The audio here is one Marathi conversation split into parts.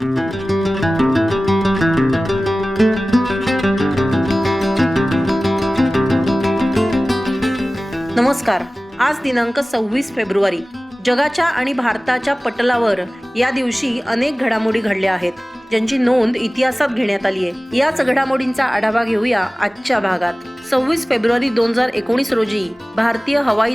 नमस्कार. आज दिनांक सव्वीस फेब्रुवारी. जगाच्या आणि भारताच्या पटलावर या दिवशी अनेक घडामोडी घडल्या आहेत. ज्यांची नोंद इतिहासात घेण्यात आली आहे. याच घडामोडींचा आढावा घेऊया आजच्या भागात. सव्वीस फेब्रुवारी दोन हजार एकोणीस रोजी भारतीय हवाई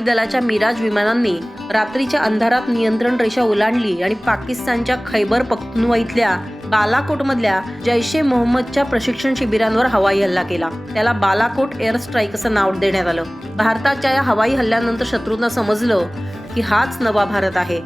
दलाच्या मिराज विमानांनी रात्रीच्या अंधारात नियंत्रण रेषा ओलांडली आणि पाकिस्तानच्या खैबर पख्तुनवा इथल्या बालाकोटमधल्या जैश ए मोहम्मदच्या प्रशिक्षण शिबिरांवर हवाई हल्ला केला. त्याला बालाकोट एअर स्ट्राईक असं नाव देण्यात आलं. भारताच्या या हवाई हल्ल्यानंतर शत्रूंना समजलं की हाच नवा भारत आहे.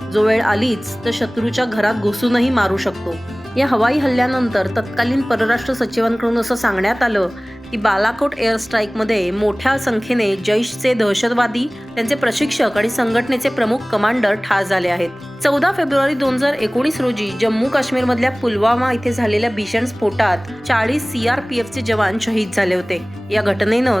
जो वेळ आलीच तर शत्रूच्या घरात घुसूनही मारू शकतो. या हवाई हल्ल्यानंतर तत्कालीन परराष्ट्र सचिवांकडून असं सांगण्यात आलं की बालाकोट एअर स्ट्राईकमध्ये मोठ्या संख्येने जैशचे दहशतवादी त्यांचे प्रशिक्षक आणि संघटनेचे प्रमुख कमांडर ठार झाले आहेत. चौदा फेब्रुवारी दोन हजार एकोणीस रोजी जम्मू काश्मीरमधल्या पुलवामा इथे झालेल्या भीषण स्फोटात चाळीस सीआरपीएफचे जवान शहीद झाले होते. या घटनेनं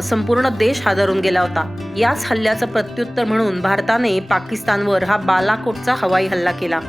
संपूर्ण देश हादरून गेला होता. याच हल्ल्याचं प्रत्युत्तर म्हणून भारताने पाकिस्तानवर हा बालाकोटचा हवाई हल्ला केला.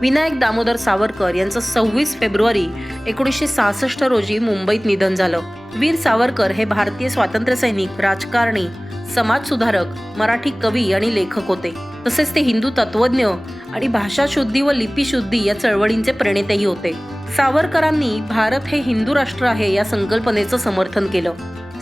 विनायक दामोदर सावरकर यांचं सव्वीस फेब्रुवारी एकोणीसशे सहासष्ट रोजी मुंबईत निधन झालं. वीर सावरकर हे भारतीय स्वातंत्र्य सैनिक राजकारणी समाजसुधारक मराठी कवी आणि लेखक होते. तसेच ते हिंदू तत्वज्ञ आणि भाषाशुद्धी व लिपीशुद्धी या चळवळींचे प्रणेतेही होते. सावरकरांनी भारत हे हिंदू राष्ट्र आहे या संकल्पनेचं समर्थन केलं.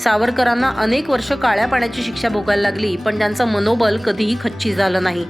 सावरकरांना अनेक वर्ष काळ्या पाण्याची शिक्षा भोगायला लागली पण त्यांचं मनोबल कधीही खच्ची झालं नाही.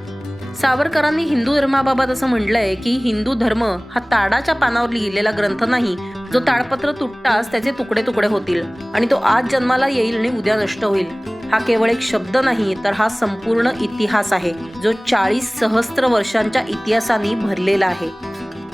सावरकरांनी हिंदू धर्माबाबत असं म्हटलंय की हिंदू धर्म हा ताडाच्या पानावर लिहिलेला ग्रंथ नाही. जो ताडपत्र तुटताच त्याचे तुकडे तुकडे होतील आणि तो आज जन्माला येईल आणि उद्या नष्ट होईल. हा केवळ एक शब्द नाही तर हा संपूर्ण इतिहास आहे जो चाळीस सहस्त्र वर्षांच्या इतिहासाने भरलेला आहे.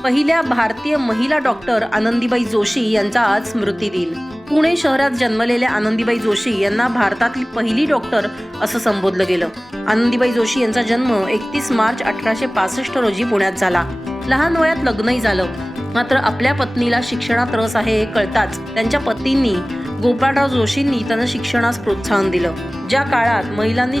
पहिल्या भारतीय महिला डॉक्टर आनंदीबाई जोशी यांचा आज स्मृती दिन. पुणे शहरात जन्मलेल्या आनंदीबाई जोशी यांना भारतातली पहिली डॉक्टर असं संबोधलं गेलं. आनंदीबाई जोशी यांचा जन्म एकतीस मार्च अठराशे पासष्ट रोजी पुण्यात झाला. लहान वयात लग्नही झालं. मात्र आपल्या पत्नीला शिक्षणात रस आहे हे कळताच त्यांच्या पतींनी गोपाळराव जोशींनी त्यांना शिक्षणास प्रोत्साहन दिलं. ज्या काळात महिलांनी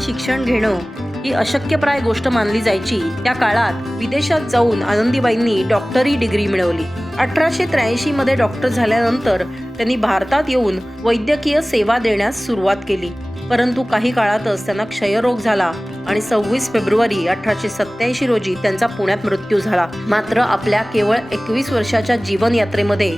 शिक्षण घेणं ही अशक्यप्राय गोष्ट मानली जायची. त्या काळात विदेशात जाऊन आनंदीबाईंनी डॉक्टरी डिग्री मिळवली. अठराशे त्र्याऐंशी मध्ये डॉक्टर झाल्यानंतर त्यांनी भारतात येऊन वैद्यकीय सेवा देण्यास सुरुवात केली. परंतु काही काळातच त्यांना क्षयरोग झाला आणि सव्वीस फेब्रुवारी अठराशे सत्याऐंशी रोजी त्यांचा पुण्यात मृत्यू झाला. मात्र आपल्या केवळ एकवीस वर्षाच्या जीवनयात्रेमध्ये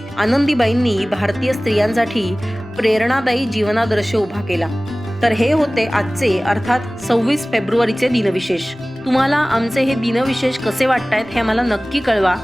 आनंदीबाईंनी भारतीय स्त्रियांसाठी प्रेरणादायी जीवनादर्श उभा केला. तर हे होते आजचे अर्थात सव्वीस फेब्रुवारीचे दिनविशेष. तुम्हाला आमचे हे दिनविशेष कसे वाटतायत हे मला नक्की कळवा.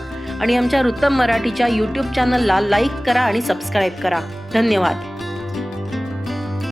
आणि आमच्या वृत्तम मराठीच्या यूट्यूब चॅनलला लाईक करा आणि सबस्क्राईब करा. धन्यवाद.